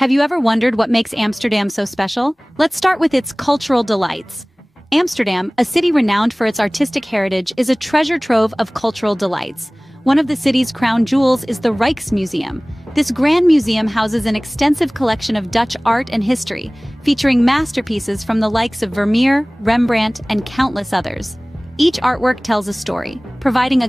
Have you ever wondered what makes Amsterdam so special? Let's start with its cultural delights. Amsterdam, a city renowned for its artistic heritage, is a treasure trove of cultural delights. One of the city's crown jewels is the Rijksmuseum. This grand museum houses an extensive collection of Dutch art and history, featuring masterpieces from the likes of Vermeer, Rembrandt, and countless others. Each artwork tells a story, providing a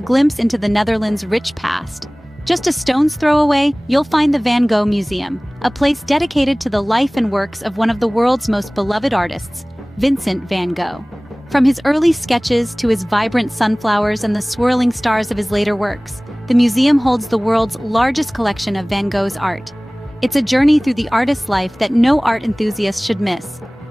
glimpse into the Netherlands' rich past. Just a stone's throw away, you'll find the Van Gogh Museum, a place dedicated to the life and works of one of the world's most beloved artists, Vincent van Gogh. From his early sketches to his vibrant sunflowers and the swirling stars of his later works, the museum holds the world's largest collection of Van Gogh's art. It's a journey through the artist's life that no art enthusiast should miss.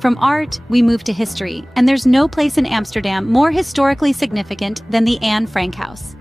From art, we move to history, and there's no place in Amsterdam more historically significant than the Anne Frank House.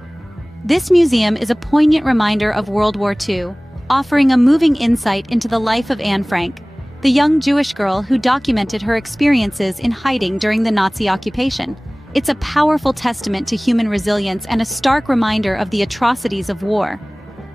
This museum is a poignant reminder of World War II, offering a moving insight into the life of Anne Frank, the young Jewish girl who documented her experiences in hiding during the Nazi occupation. It's a powerful testament to human resilience and a stark reminder of the atrocities of war.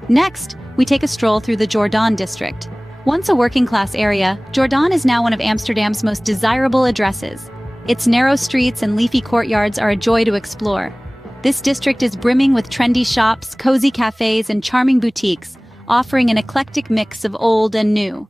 Next, we take a stroll through the Jordaan district. Once a working-class area, Jordaan is now one of Amsterdam's most desirable addresses. Its narrow streets and leafy courtyards are a joy to explore, this district is brimming with trendy shops, cozy cafes, and charming boutiques, offering an eclectic mix of old and new.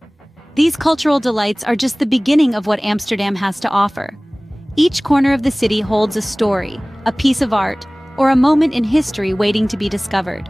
These cultural delights are just the beginning of what Amsterdam has to offer. Each corner of the city holds a story, a piece of art, or a moment in history waiting to be discovered.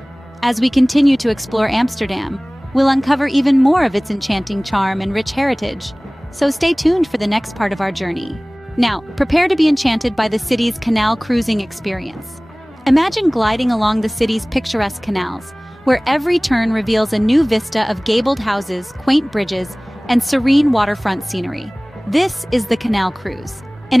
As we continue to explore Amsterdam, we'll uncover even more of its enchanting charm and rich heritage. So stay tuned for the next part of our journey. Now, prepare to be enchanted by the city's canal cruising experience. Imagine gliding along the city's picturesque canals, where every turn reveals a new vista of gabled houses, quaint bridges, and serene waterfront scenery. This is the Canal Cruise, an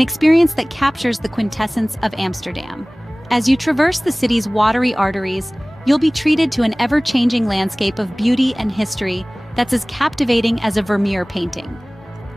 experience that captures the quintessence of Amsterdam. As you traverse the city's watery arteries, you'll be treated to an ever-changing landscape of beauty and history that's as captivating as a Vermeer painting.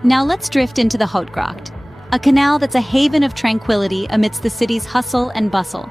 Now let's drift into the Houtgracht, a canal that's a haven of tranquility amidst the city's hustle and bustle.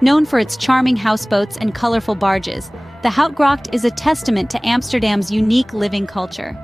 Known for its charming houseboats and colorful barges, the Houtgracht is a testament to Amsterdam's unique living culture.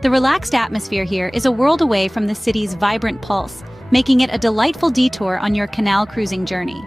The relaxed atmosphere here is a world away from the city's vibrant pulse, making it a delightful detour on your canal cruising journey.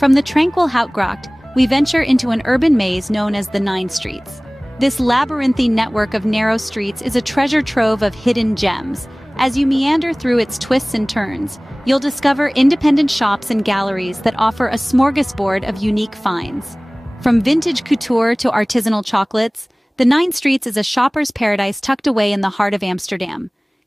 From the tranquil Houtgracht, we venture into an urban maze known as the Nine Streets. This labyrinthine network of narrow streets is a treasure trove of hidden gems, as you meander through its twists and turns, you'll discover independent shops and galleries that offer a smorgasbord of unique finds. From vintage couture to artisanal chocolates, the Nine Streets is a shopper's paradise tucked away in the heart of Amsterdam.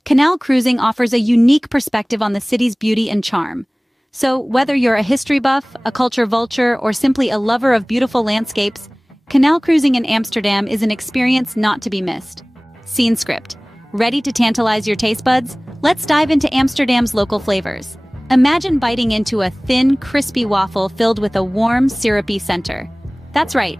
Canal cruising offers a unique perspective on the city's beauty and charm. So, whether you're a history buff, a culture vulture, or simply a lover of beautiful landscapes, canal cruising in Amsterdam is an experience not to be missed. Scene script. Ready to tantalize your taste buds? Let's dive into Amsterdam's local flavors. Imagine biting into a thin, crispy waffle filled with a warm, syrupy center. That's right,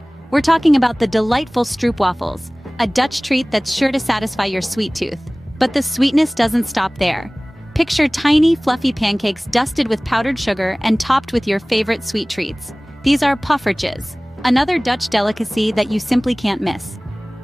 we're talking about the delightful stroopwafels, a Dutch treat that's sure to satisfy your sweet tooth. But the sweetness doesn't stop there. Picture tiny, fluffy pancakes dusted with powdered sugar and topped with your favorite sweet treats. These are poffertjes, another Dutch delicacy that you simply can't miss.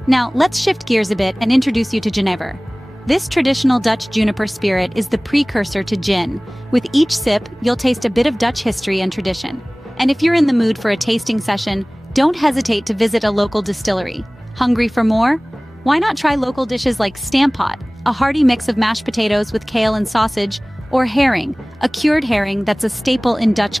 Now, let's shift gears a bit and introduce you to Genever. This traditional Dutch juniper spirit is the precursor to gin. With each sip, you'll taste a bit of Dutch history and tradition. And if you're in the mood for a tasting session, don't hesitate to visit a local distillery. Hungry for more? Why not try local dishes like Stamppot, a hearty mix of mashed potatoes with kale and sausage, or herring, a cured herring that's a staple in Dutch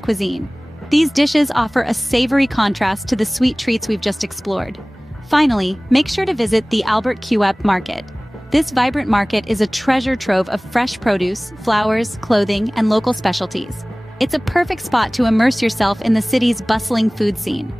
cuisine. These dishes offer a savory contrast to the sweet treats we've just explored. Finally, make sure to visit the Albert Cuyp Market. This vibrant market is a treasure trove of fresh produce, flowers, clothing, and local specialties. It's a perfect spot to immerse yourself in the city's bustling food scene.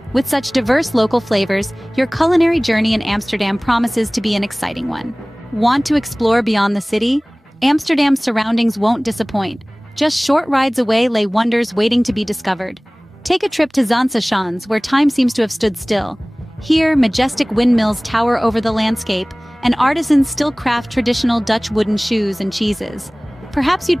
With such diverse local flavors, your culinary journey in Amsterdam promises to be an exciting one. Want to explore beyond the city? Amsterdam's surroundings won't disappoint. Just short rides away lay wonders waiting to be discovered. Take a trip to Zaanse where time seems to have stood still, here, majestic windmills tower over the landscape, and artisans still craft traditional Dutch wooden shoes and cheeses. Perhaps you'd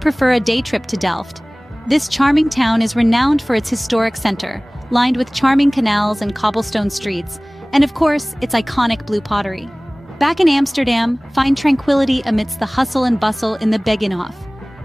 prefer a day trip to Delft. This charming town is renowned for its historic center, lined with charming canals and cobblestone streets, and of course, its iconic blue pottery. Back in Amsterdam, find tranquility amidst the hustle and bustle in the Begijnhof,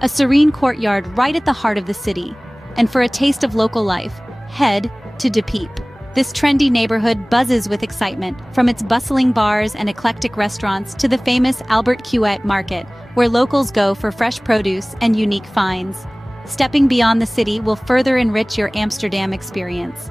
a serene courtyard right at the heart of the city. And for a taste of local life, head to De Pijp. This trendy neighborhood buzzes with excitement, from its bustling bars and eclectic restaurants to the famous Albert Cuyp market, where locals go for fresh produce and unique finds. Stepping beyond the city will further enrich your Amsterdam experience.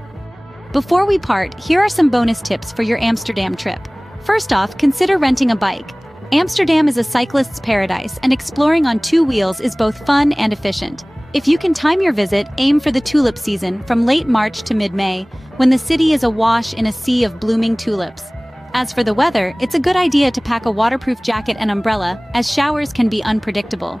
Before we part, here are some bonus tips for your Amsterdam trip. First off, consider renting a bike. Amsterdam is a cyclist's paradise, and exploring on two wheels is both fun and efficient. If you can time your visit, aim for the tulip season from late March to mid-May, when the city is awash in a sea of blooming tulips. As for the weather, it's a good idea to pack a waterproof jacket and umbrella, as showers can be unpredictable.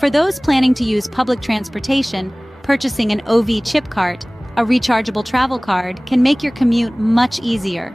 For those planning to use public transportation, purchasing an OV-chipkaart, a rechargeable travel card, can make your commute much easier.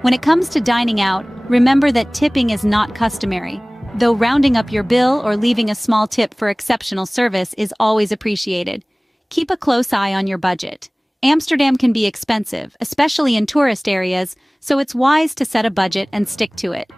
When it comes to dining out, remember that tipping is not customary, though rounding up your bill or leaving a small tip for exceptional service is always appreciated. Keep a close eye on your budget. Amsterdam can be expensive, especially in tourist areas, so it's wise to set a budget and stick to it.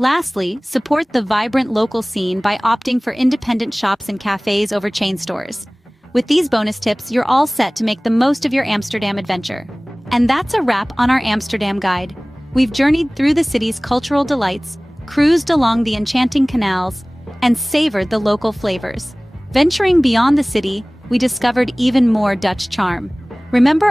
Lastly, support the vibrant local scene by opting for independent shops and cafes over chain stores. With these bonus tips, you're all set to make the most of your Amsterdam adventure. And that's a wrap on our Amsterdam guide. We've journeyed through the city's cultural delights, cruised along the enchanting canals, and savored the local flavors. Venturing beyond the city, we discovered even more Dutch charm. Remember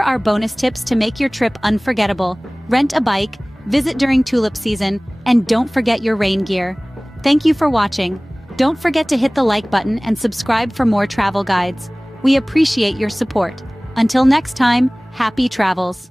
our bonus tips to make your trip unforgettable. Rent a bike, visit during tulip season, and don't forget your rain gear. Thank you for watching. Don't forget to hit the like button and subscribe for more travel guides. We appreciate your support. Until next time, happy travels.